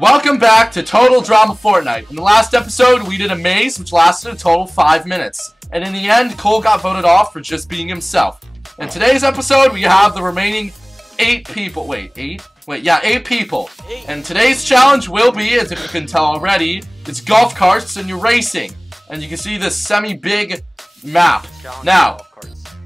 Welcome back to Total Drama Fortnite. In the last episode, we did a maze, which lasted a total 5 minutes. And in the end, Cole got voted off for just being himself. In today's episode, we have the remaining 8 people. Wait, 8? Wait, yeah, 8 people. And today's challenge will be, as if you can tell already, it's golf carts and you're racing. And you can see this semi-big map. Now,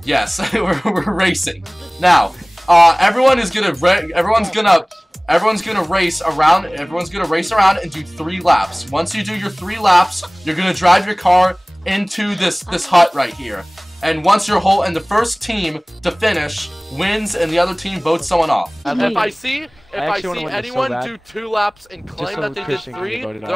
yes, we're, we're racing. Now, uh, everyone is gonna, everyone's gonna Everyone's gonna race around. Everyone's gonna race around and do three laps. Once you do your three laps, you're gonna drive your car into this this hut right here. And once you're whole, and the first team to finish wins, and the other team votes someone off. If I see, if I, I see anyone so do two laps and claim so that they did three, they're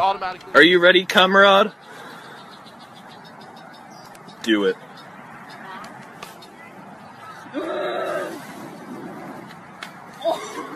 automatically. Are you ready, comrade? Do it. Oh.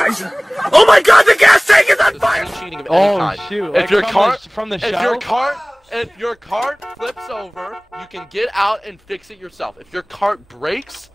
Oh my god, the gas tank is on fire! Oh shoot! If your cart from the if your cart if your cart flips over, you can get out and fix it yourself. If your cart breaks,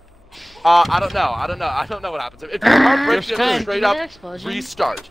uh, I don't know. I don't know. I don't know what happens. If your cart breaks, you have to straight up restart.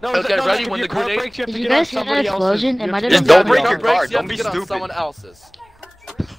No, okay, no, ready? When the grenade breaks, you have to get on somebody else's. It might have don't break your car. Don't be stupid. someone else's.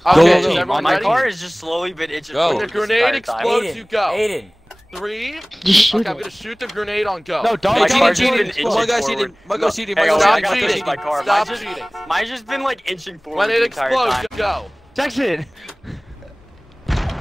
Okay, go, go, My ready? car is just slowly been itching. When the grenade explodes, you go. Aiden. Three. Just shoot okay, I'm gonna shoot the grenade on go. No, don't my cheat, cheating. My guy's cheating. My guy's cheating. My guy's cheating. cheating. My car. Stop mine's cheating. Just, mine's just been like inching forward When it the explodes, time. go. Jackson.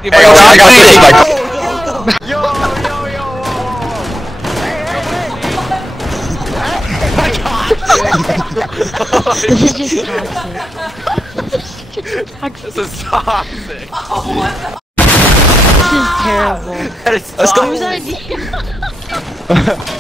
Hey, yo, I'm cheating. Yo, yo, yo. This is just toxic. This is toxic. Oh, this is terrible. That is Let's go. Whose idea?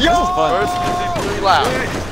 Yo! First, you do three laps.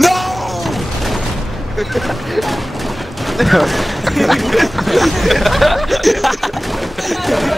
No!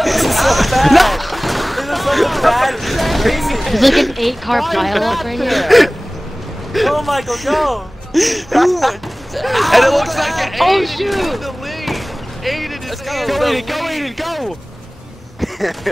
this is so bad. No! This is so bad. There's like an eight car pile up right here. Oh, Michael, go! and it looks like an Oh, shoot. Aiden is Let's go. in Go, Aiden. Go, lead. Aiden.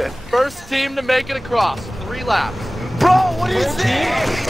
Go. First team to make it across. Three laps. Bro, what is this?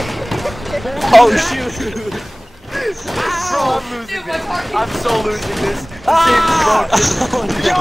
Oh, shoot. Bro, I'm losing this. I'm so losing this. Ah! Yo!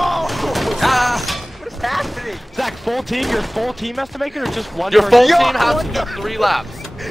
Ah! What is happening? Zach, full team. Your full team has to make it, or just one? Your person? full Yo, team has to do three laps.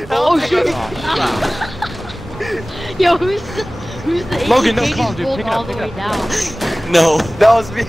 Oh Full shoot! team has to do three laps. Yo, who's the who's the Logan, no, come on, dude, pick it up, pick it down? No. That was me.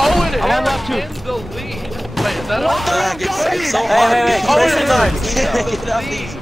Owen I'm on lap two. In the lead. Wait, is that What? Owen? It's so Hey, hey, hard. hey, Get off these.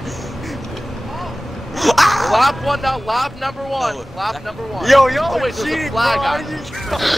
Lap one now. Lap number one. Lap number one. Yo, yo, Oh wait, there's a flag bro. on. How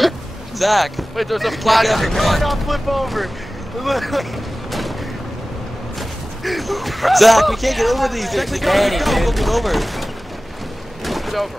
did you Zach. Wait, there's a flag get on. out. Why not flip over? Zach, we can't get over these. Jackson, go. Danny, Go. dude. Get over. Get over.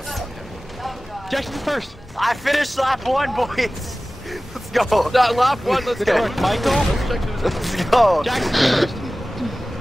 Jackson first. I finished lap one, boys. Let's go. That lap one. Let's go. Michael. Let's check who's Let's go. Jackson first.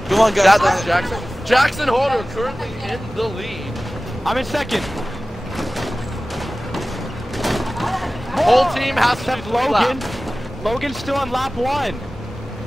Come on, guys. That, that's Jackson. Jackson Holder currently in the lead. I'm in second. Whole team has to do Except three Logan. laps. Logan's still on lap one.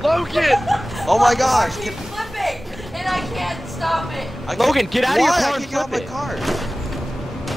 Logan! Oh my gosh. keep flipping, and I can't stop it. Logan, get out of your Why? car I can't get out flip my it. car.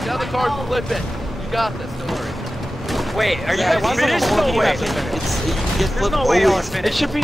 Get the car and flip it. You got this, don't worry. Wait, are you Yeah, guys the finished? No way. has to finish? It's you get There's flipped no way I always. was It should be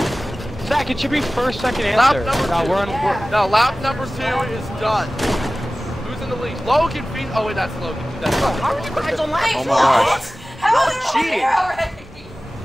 Zach. It should be first, second Lap answer. number no, two. we're on. We're, No, lap number two is done. Who's in the lead? Logan feet. Oh wait, that's Logan. That's Logan. How are you guys on lap? Wait, Oh my gosh. How are they cheating. here already?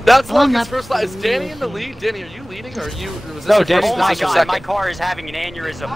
That's Logan's not- first lap. Is Danny in the lead? Danny, are you leading or are you? Was this No, Danny's first Oh my lap or god, second? my car is having an aneurysm.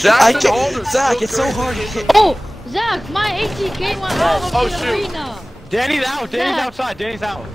Jackson I can't- Zach, it's so hard to currently- Oh, Zach, my ATK went all over Oh, the shoot. arena. Danny's out. Danny's Zach. outside. Danny's out.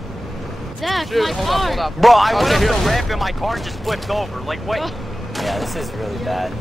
Zach, Dude, my hold up, car. up. Bro, I went Okay, up here. the ramp and my car just flipped over. Like what? Oh. Yeah, this is really bad.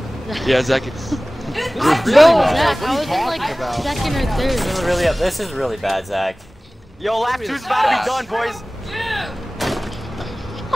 Yeah, Zach. Dude, Bro, I Zach, I was in like about? second or third. This is third. really this is really bad, Zach. Yo, lap two's about to be done, boys. Yeah.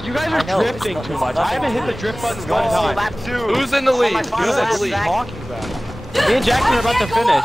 You guys are know, drifting too much. I haven't hit the drift button Let's one time. Lap two. Who's in the lead? Who's in the lead? Talking about? Dude, Me and Jackson are about to finish.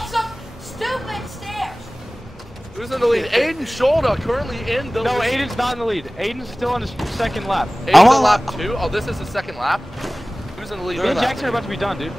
stupid stairs. Who's in the lead? Aiden Shoulda currently in the No, lead. Aiden's not in the lead. Aiden's still on his second lap. Aiden's on on- lap two. Oh, this is the second lap. Who's in the lead? Me and? Jackson are about to be done, dude.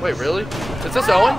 Wait, really? Is this Owen?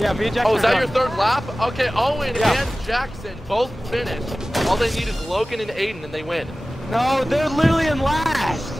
Yeah, me and Jackson Oh, is that your third lap? Okay, Owen Yeah. and Jackson both finished. All they need is Logan and Aiden, and they win. No, they're literally in last.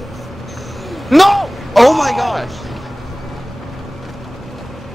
No! Oh my gosh.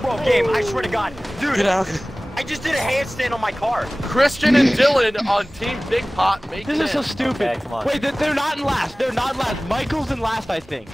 Bro, game, I swear to God. Dude, Get out. I just did a handstand on my car. Christian and Dylan on Team Big Pot make This is so stupid. Okay, come on. Wait, they're, they're not in last. They're not in last. Michael's in last, I think.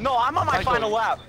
No, I'm on my Michael. final lap.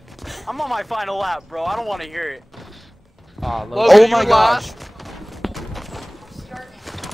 I'm on my final lap, bro. I don't want to hear it. Oh, Logan, Oh my gosh.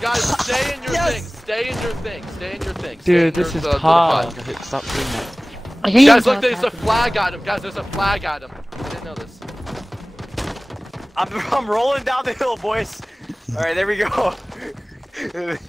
Guys, stay in your Yes. thing. Stay in your thing. Stay in your thing. Stay Dude, this your, is the- the tough. Stop doing that. Guys, look, there's a talk after flag item. Guys, there's a flag item. I'm, I'm rolling down the hill, boys. All right, there we go. Dude,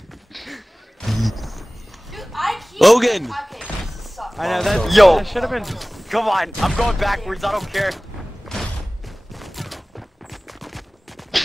I. Logan. Okay. I know that. Yo. That should have been. Come on, I'm going backwards. I don't care.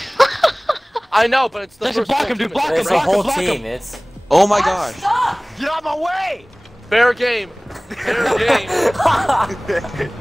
I know, but it's the Jackson, first block him, dude, block event. It's a block him, whole block him. team. It's. Oh my I'm gosh. stuck. Get out of my way! Fair game. Fair game.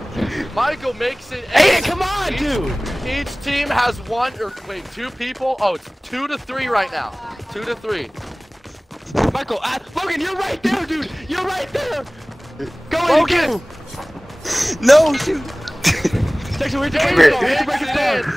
Michael makes it. Aiden, eight. come on, dude. Each team has one or wait, two people. Oh, it's two to three right now. Two to three. Michael, uh, Logan, you're right there, dude. You're right there. Go Logan! Logan. No, shoot. Jackson, we have to Jason break it down. We have to break makes it it down. in.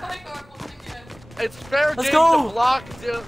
My God, we'll take it in. It's fair Let's game go. to block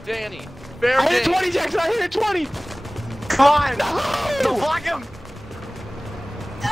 Danny. Fair I hit game. 20, Jackson. I hit 20. Come on! No, block him!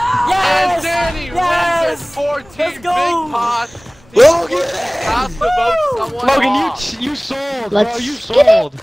And Yes! Danny Yes! wins it for Team Big go. Pot. Logan! has to vote someone Logan, off. you you sold, bro. Let's You sold.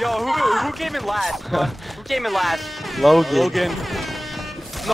Yo, who, who came in last? who came in last? Logan. Logan.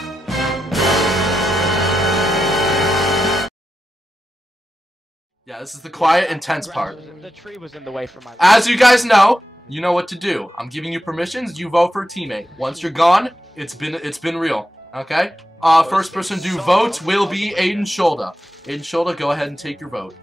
Yeah, this is the quiet, intense part. The tree was in the way for my. As you guys know, you know what to do. I'm giving you permissions. You vote for a teammate. Once you're gone, it's been it's been real. Okay. Uh, first person to vote will be Aiden Shoulda. Aiden Shoulda, go ahead and take your vote.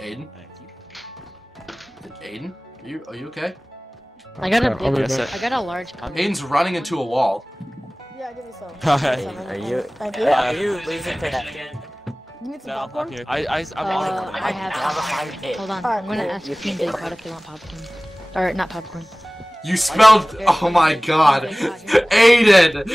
Aiden, Thank you. Aiden, are you are you okay? I got a Okay, I'll be big. I got a large. Aiden's running into a wall. Yeah, give me some. Give me some. Are you? Thank you. Are you losing again? You need some No, I'm popcorn? here. I, I, I'm Uh, on I have. have a fire pit. Hold on. Alright, I'm gonna cool. ask Team Big Pot if they want popcorn. Or not popcorn. You spelled. Oh my God, Aiden.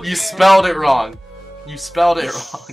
you spelled it wrong. You spelled it wrong.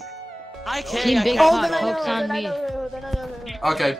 I can't. Team I Big can't. Oh, Pot, then I know, Coke's then on me. know, then I know, then I know. Okay.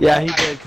Yeah, he did.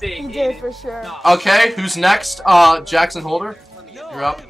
He did for sure. Okay. Who's next? Uh, Jackson Holder. You're up.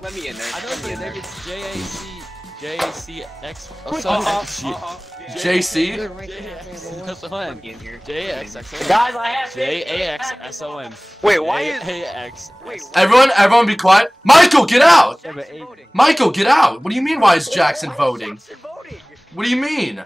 Let me in there. I know Let the me in there. name is J A C J A C X. Oh. Uh-huh, uh-huh, JC. You're right there, boy. S O N. Let me in here. J A X X O N. Guys, I have J A X S O N. Wait, why is... J A X? Wait, Everyone, everyone, be quiet. Michael, get out. Yeah, but Aiden. Michael, get out. What do you mean? Why is Jackson voting? Jackson voting? What do you mean?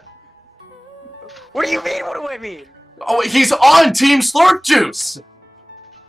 What do you mean? What do I mean? Oh, he's on Team Slurp Juice.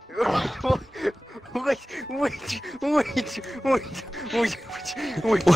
wait, wait, wait, wait, wait, wait.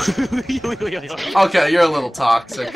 wait. Okay, you're a little toxic.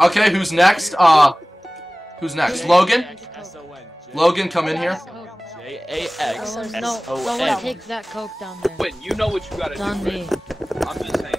Okay, who's next? Uh, who's next? Logan. S O N. Logan, come in here. J A X Oh, no, O no one N. take that coke down there. Wait, you know what you gotta It's do. on me. I'm just saying.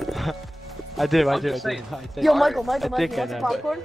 I did. I I'm. I just did. saying. I did. Yo, Michael, Michael, I Michael, think you want some popcorn?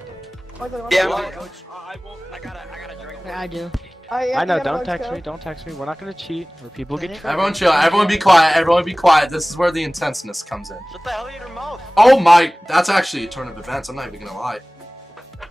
Michael, you want some I'm popcorn? coach. I won't. I gotta. I gotta drink. Yeah, I do. Alright, yeah, I know. you got a Don't text Coke? me. Don't text me. We're not gonna cheat, or people get Right. trapped. Everyone chill. Everyone be quiet. Everyone be quiet. This is where the intenseness comes in. Shut the hell in your mouth. Oh my, that's actually a turn of events. I'm not even gonna lie.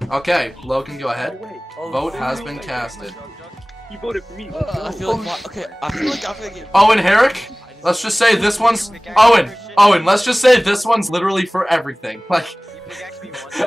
Okay, Logan, go ahead. Wait, Vote has been casted. he voted for me. I feel like okay. I feel like I feel like. Owen Herrick. Let's just say this one's Owen. Owen. Let's just say this one's literally for everything. Like,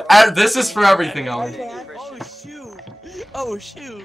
uh, this is for everything, Owen. Oh shoot! Oh shoot!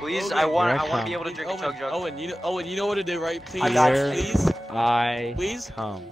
Please, Logan, I want. I I want to be able to drink Owen, a Owen, chug jug. Owen, you know, Owen, you know what to do, right? Please, I got you. please, I please. come.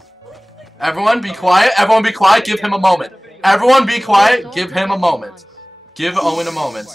Everyone be quiet. Everyone be quiet. Give him a moment. Everyone be quiet. Give him a moment. Give Owen a moment.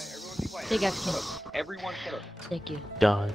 Take action. Everyone shut up. Thank you. Done.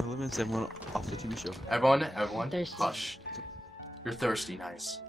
eliminates everyone off the TV show. Everyone, everyone, Thirsty. hush. You're thirsty, nice.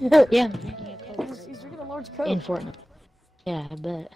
Yeah, I'm drinking a Coke He's, he's drinking a large coke. in Fortnite. Yeah, I bet.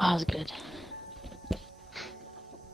Oh, that was good.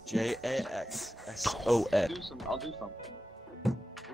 J A X S O N. Do some. I'll do some.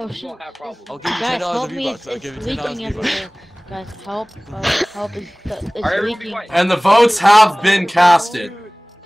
Oh You shoot. won't problems. I'll give you ten Guys, dollars help of me, V it's, bucks. I'll it's give you ten dollars leaking of V bucks. everywhere. Guys, help, uh, help, it's, it's Alright, leaking. And the votes have been casted.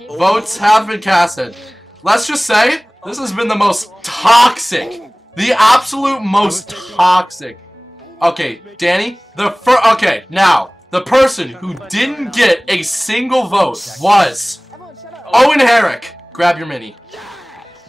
Votes have been casted. Let's just say, this has been the most toxic. The absolute most toxic. Okay, Danny, the fir- okay, now, the person who didn't get a single vote was Everyone, shut up. Owen Herrick. Grab your mini.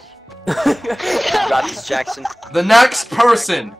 Got Jackson. The next person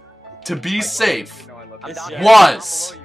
to be safe You know I love I'm you. down Yeah. here. was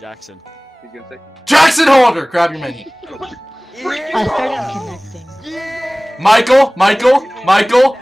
Jackson. He's gonna say. Jackson Holder. Grab your mini. I started connecting. Michael, Michael, Michael,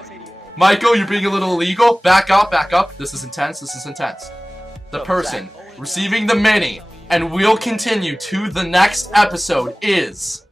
Michael, you're being a little illegal. Back up, back up. This is intense. This is intense. The person receiving the mini and we'll continue to the next episode is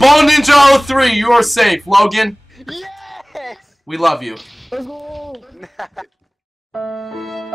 Bone Ninja 03. You are safe, Logan. Yes! We love you. Let's go.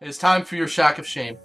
It's time for your shack of shame.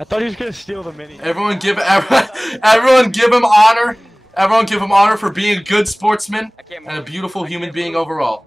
I thought he was gonna steal the mini. Everyone give everyone, everyone give him honor. Everyone give him honor for being a good sportsman and a beautiful I human being move. overall.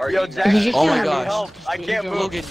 Are Yo, you- Jackson. Oh my gosh. Help! I can't move. Logan.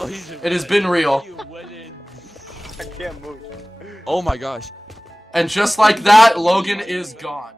Oh, It has been real. I can't move. Oh my gosh. And just like that, Logan is gone.